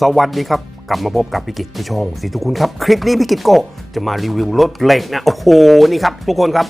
สวัสดีครับ กลับมาพบกับพิกิจที่ช่องสีทุกคุณครับ คลิปนี้พิกิจโก็จะมารีวิวรถเหล็กนะ โอ้โห นี่ครับ ทุกคนครับ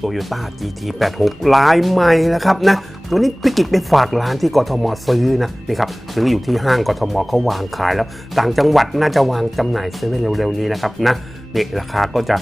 Toyota GT86 ลายใหม่นะครับนะตัวนี้พิกิจไปฝากร้านที่กทมซื้อนะนี่ครับซื้ออยู่ที่ห้างกทมเขาวางขายแล้ว ต่างจังหวัดน่าจะวางจำหน่ายเซเว่นเร็วๆนี้นะครับนะนี่ราคาก็จะ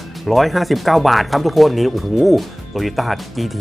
159 บาทครับทุกคนนี่โอ้โห Toyota GT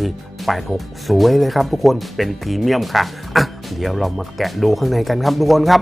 86 สวยเลยครับทุกคนเป็นพรีเมียมค่ะอะ เดี๋ยวเรามาแกะดูข้างในกันครับทุกคนครับ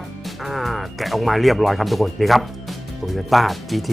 แกะออกมาเรียบร้อยครับทุกคนนี่ครับ Toyota GT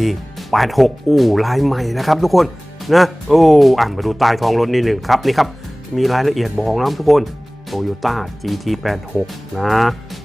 86อู้ลายใหม่นะครับทุกคนนะโอ้อ่ามาดูใต้ท้องรถนิดหนึ่งครับนี่ครับมีรายละเอียดบอกนะทุกคน Toyota GT 86 นะ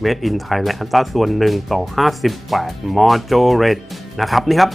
Made in Thailand อัตราส่วน 1 ต่อ 58 m o d u l a t นะครับนี่ครับ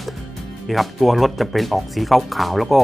นี่ครับตัวรถจะเป็นออกสีขาวๆแล้วก็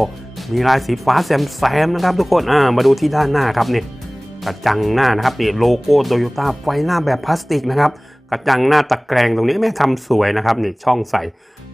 มีลายสีฟ้าแซมๆนะครับทุกคนอ่ามาดูที่ด้านหน้าครับนี่กระจังหน้านะครับนี่โลโก้โตโยต้าไฟหน้าแบบพลาสติกนะครับ กระจังหน้าตะแกรงตรงนี้แม่ทำสวยนะครับนี่ช่องใส่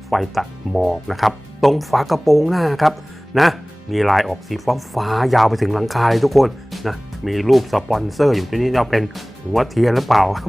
ไฟตัดหมอกนะครับตรงฝากระโปรงหน้าครับนะมีลายออกสีฟ้าฟ้ายาวไปถึงหลังคาเลยทุกคนนะมีรูปสปอนเซอร์อยู่ที่นี่จะเป็นหัวเทียนหรือเปล่าครับ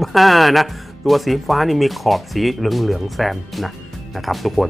นะตัวสีฟ้านี่มีขอบสีเหลืองๆแซมนะนะครับ ทุกคน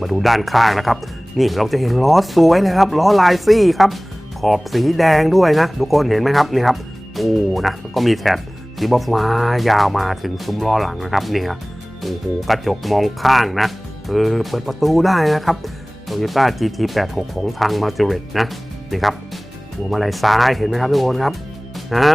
มาดูด้านข้างนะครับ นี่เราจะเห็นล้อสวยเลยครับล้อลายซี่ครับ ขอบสีแดงด้วยนะ ทุกคนเห็นไหมครับนี่ครับโอ้นะแล้วก็มีแถบ สีฟ้ายาวมาถึงซุ้มล้อหลังนะครับเนี่ครับโอ้โหกระจกมองข้างนะเออเปิดประตูได้นะครับ Toyota GT86 ของทาง m a j o r e t นะนี่ครับหัวมาลัยซ้ายเห็นไหมครับทุกคนครับนะ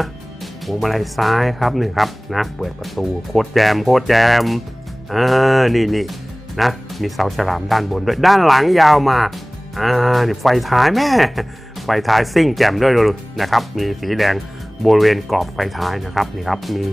หัวมาลัยซ้ายครับนี่ครับนะเปิดประตูโคตรแจมโคตรแจมอ่านี่นี่นะมีเสาฉลามด้านบนด้วยด้านหลังยาวมา อ่านี่ไฟท้ายแม่ไฟท้ายซิ่งแจ่มด้วยดูนะครับ มีสีแดงบริเวณกรอบไฟท้ายนะครับนี่ครับมี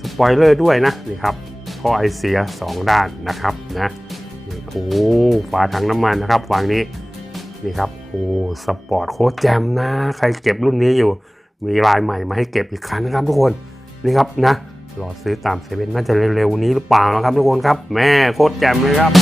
สปอยเลอร์ด้วยนะนี่ครับท่อไอเสีย 2 ด้านนะครับนะนี่โอ้ฝาถังน้ำมันนะครับฝั่งนี้นี่ครับโอ้สปอร์ตโคตรแจ่มนะ ใครเก็บรุ่นนี้อยู่ มีลายใหม่มาให้เก็บอีกคันนะครับทุกคนนี่ครับนะรอซื้อตามเซเว่นน่าจะเร็วๆนี้หรือเปล่านะครับทุกคนครับ แม่โคตรแจ่มเลยครับ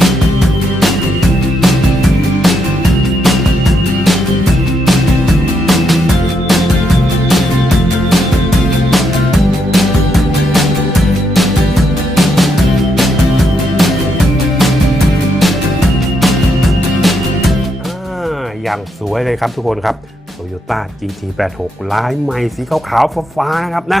อย่างสวยเลยครับทุกคนครับ Toyota GT86 ลายใหม่สีขาวๆฟ้าๆนะครับนะ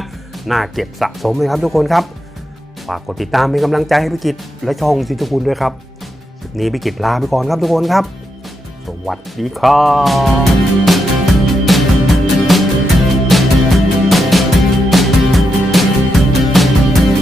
น่าเก็บสะสมเลยครับทุกคนครับฝากกดติดตามเป็นกำลังใจให้พิกิตและช่องสิทุคุณด้วยครับคลิปนี้พิกิตลาไปก่อนครับทุกคนครับ สวัสดีครับ